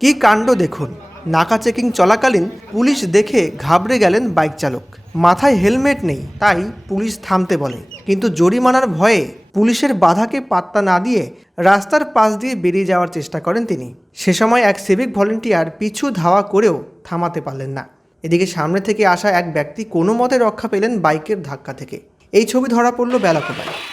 কি কাণ্ড দেখুন? নাকা চেকিং চলাকালীন পুলিশ দেখে ঘাবড়ে গেলেন বাইক চালক। মাথায় হেলমেট নেই, তাই পুলিশ থামতে বলে। কিন্তু জরিমানার ভয়ে পুলিশের বাধাকে পাত্তা না দিয়ে রাস্তার পাশ দিয়ে বেরিয়ে যাওয়ার চেষ্টা করেন তিনি। সে সময় এক সিভিক ভলেন্টিয়ার পিছু ধাওয়া করেও থামাতে পারলেন না। এদিকে সামনে থেকে আসা এক ব্যক্তি কোনো মতে রক্ষা পেলেন বাইকের ধাক্কা থেকে। এই ছবি ধরা পড়ল বেলাকোপায়।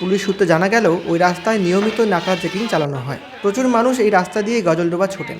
পুলিশ সূত্রে জানা গেল, ওই রাস্তায় নিয়মিত নাকা চেকিং চালানো হয়। প্রচুর মানুষ এই রাস্তা দিয়ে গজলডোবা ছোটেন।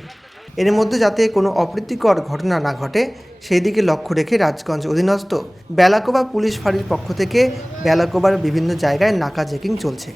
এর মধ্যে যাতে কোনো অপ্রীতিকর ঘটনা না ঘটে সেই দিকে লক্ষ্য রেখে রাজগঞ্জ অধীনস্থ বেলাকোবা পুলিশ ফাঁড়ির পক্ষ থেকে বেলাকোবার বিভিন্ন জায়গায় নাকা চেকিং চলছে।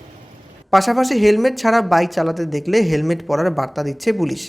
পাশাপাশি হেলমেট ছাড়া বাইক চালাতে দেখলে হেলমেট পরার বার্তা দিচ্ছে পুলিশ।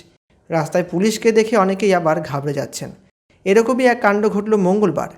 রাস্তায় পুলিশকে দেখে অনেকেই আবার ঘাবড়ে যাচ্ছেন। এরকমই এক কাণ্ড ঘটল মঙ্গলবার।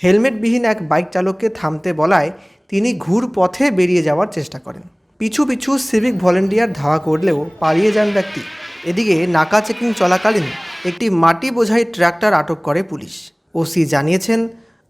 হেলমেটবিহীন এক বাইক চালককে থামতে বলায় তিনি ঘুর পথে বেরিয়ে যাওয়ার চেষ্টা করেন পিছু পিছু সিভিক ভলেন্টিয়ার ধাওয়া করলেও পালিয়ে যান ব্যক্তি এদিকে নাকা চেকিং চলাকালীন একটি মাটি বোঝাই ট্রাক্টর আটক করে পুলিশ ওসি জানিয়েছেন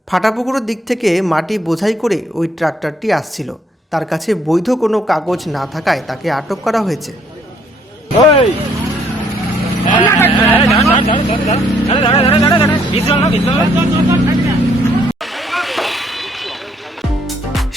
ফাটাপুকুরের দিক থেকে মাটি বোঝাই করে ওই ট্রাক্টরটি আসছিল তার কাছে বৈধ কোনো কাগজ না থাকায় তাকে আটক করা হয়েছে এই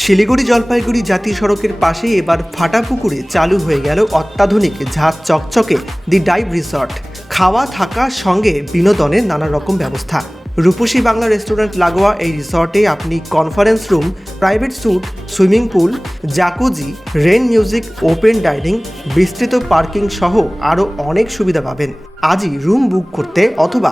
শিলিগুড়ি জলপাইগুড়ি জাতীয় সড়কের পাশেই এবার ফাটা পুকুরে চালু হয়ে গেল অত্যাধুনিক ঝাঁজ চকচকে দি ডাইভ রিসর্ট। খাওয়া, থাকা, সঙ্গে বিনোদনের নানা রকম ব্যবস্থা। রূপসী বাংলা রেস্টুরেন্ট লাগোয়া এই রিসর্টে আপনি conference room, private suite, swimming pool, jacuzzi, rain music, open dining, বিস্তৃত পার্কিং সহ আরও অনেক সুবিধা পাবেন। আজই রুম বুক করতে অথবা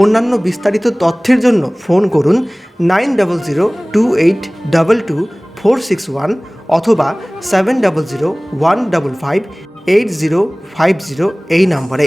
অন্যান্য বিস্তারিত তথ্যের জন্য ফোন করুন nine double zero two eight double two four six one অথবা seven double zero one double five eight zero five zero এই নম্বরে।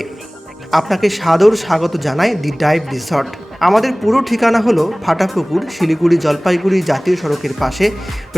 আপনাকে সাদর স্বাগত জানায় দি ডাইভ রিসর্ট। আমাদের পুরো ঠিকানা হলো ফাটাপুকুর শিলিগুড়ি, জলপাইগুড়ি জাতীয় সড়কের পাশে,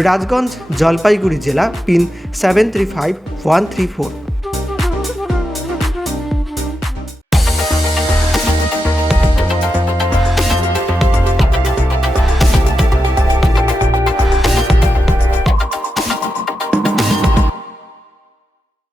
রাজগঞ্জ, জলপাইগুড়ি জেলা, pin seven three five one three four